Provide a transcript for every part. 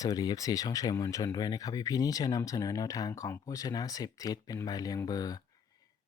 สวัสดี FC ช่องเชยร์มวลชนด้วยนะครับ EP นี้จะนำเสนอแนวทางของผู้ชนะ 10 ทิศเป็นใบเรียงเบอร์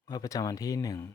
เมื่อประจำวันที่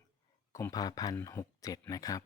1 กุมภาพันธ์67 นะครับ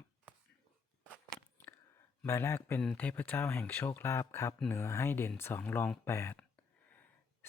ใบแรกเป็นเทพเจ้าแห่งโชคลาภครับ เหนือให้เด่น 2 รอง 8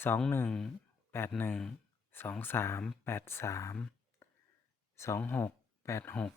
21 81 23 83 26 86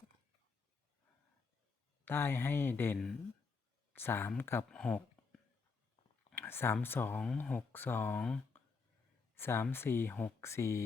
ได้ให้เด่น 3 กับ 6 สามสองหกสองสามสี่หกสี่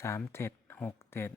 สามเจ็ดหกเจ็ด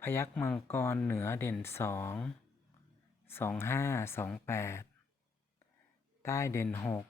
พยักมังกรเหนือเด่นสองสองห้าสองแปดใต้เด่นหก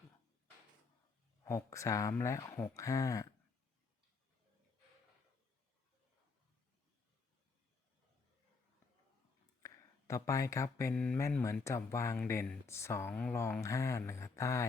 หกสามและหกห้า ต่อไปครับเป็นแม่นเหมือนจับวางเด่น 2 รอง 5 เหนือใต้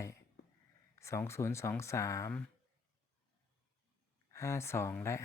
2023 52 และ 58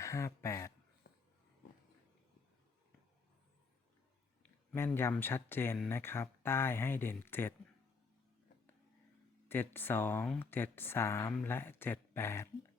แม่นยำชัดเจนนะครับ ใต้ให้เด่น 7 72 73 และ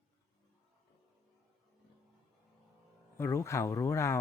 78 รู้เขารู้เรา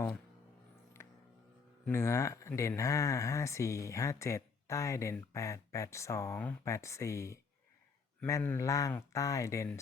เหนือเด่น 5 5 4 5 7 ใต้เด่น 8 8 2 8 4 แม่นล่างใต้เด่น 2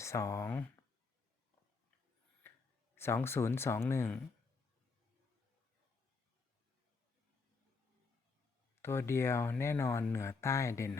2021 ตัวเดียวแน่นอนเหนือใต้เด่น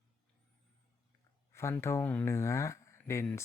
5 ฟันธงเหนือเด่น 2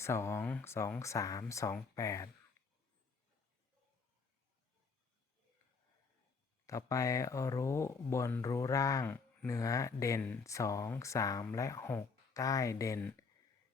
2 3 2 8 ต่อไปรู้บนรู้ร่าง เหนือเด่น 2 3 และ 6 ใต้เด่น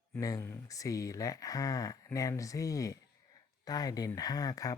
1 4 และ 5 แนนซี่ ใต้เด่น 5 ครับ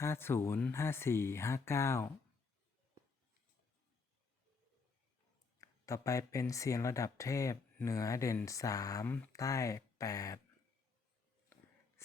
50 54 59 ต่อไปเป็นเซียนระดับเทพ เหนือเด่น 3 ใต้ 8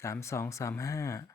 32 35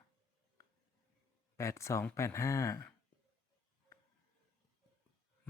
แปดสองแปดห้า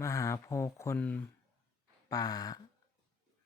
มหาโพคนป่า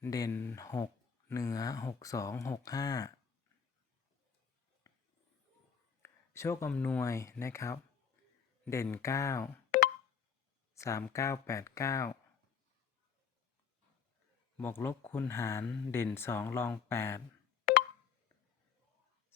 เด่นหกเหนือหกสองหกห้าโชคอำนวยนะครับ เด่นเก้าสามเก้าแปดเก้าบวกลบคูณหารเด่นสองรองแปด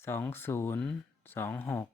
สองศูนย์สองหก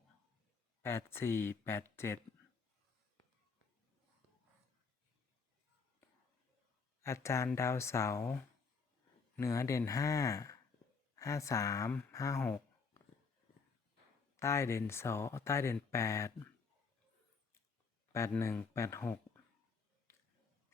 แปดสี่แปดเจ็ดอาจารย์ดาวเสา เหนือเด่นห้าห้าสามห้าหกใต้เด่นสองใต้เด่นแปดแปดหนึ่งแปดหก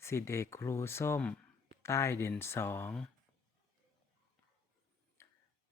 สิทธิเอกครูส้ม ใต้เด่นสอง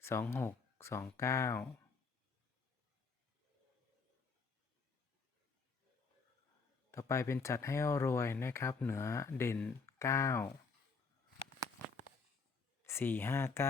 สองหกสองเก้า ต่อไปเป็นจัดให้รวยนะครับ เหนือเด่น 9 4 5 9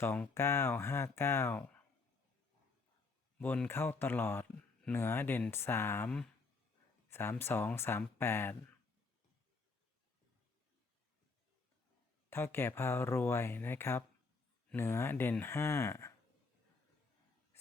2 9 5 9 บนเข้าตลอด เหนือเด่น 3 3 2 3 8 เท่าแก่พารวยนะครับ เหนือเด่น 5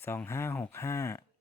2 5 6 5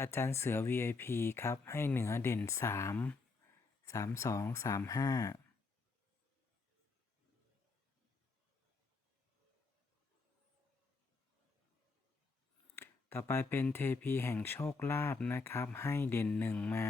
อาจารย์เสือ VIP ครับ ให้เหนือเด่น 3 3 2 3 5 ต่อไปเป็นเทพีแห่งโชคลาภนะครับ ให้เด่น 1 มา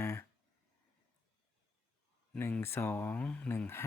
1 2 1 5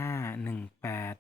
1 8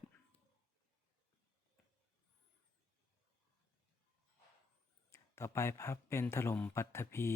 ต่อไปพับเป็นถล่มปัตภี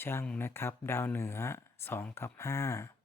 ช่างนะครับ ดาวเหนือ 2 กับ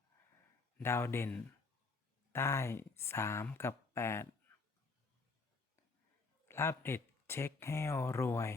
5 ดาวเด่น ใต้ 3 กับ 8 ลาบเด็ดเช็คให้รวย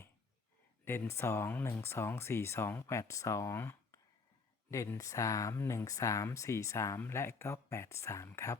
เด่น 2 1 2 4 2 8 2 เด่น 3 1 3 4 3 และก็ 8 3 ครับ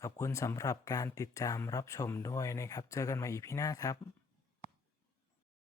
ขอบคุณสำหรับการติดตามรับชมด้วยนะครับ เจอกันใหม่อีพีหน้าครับ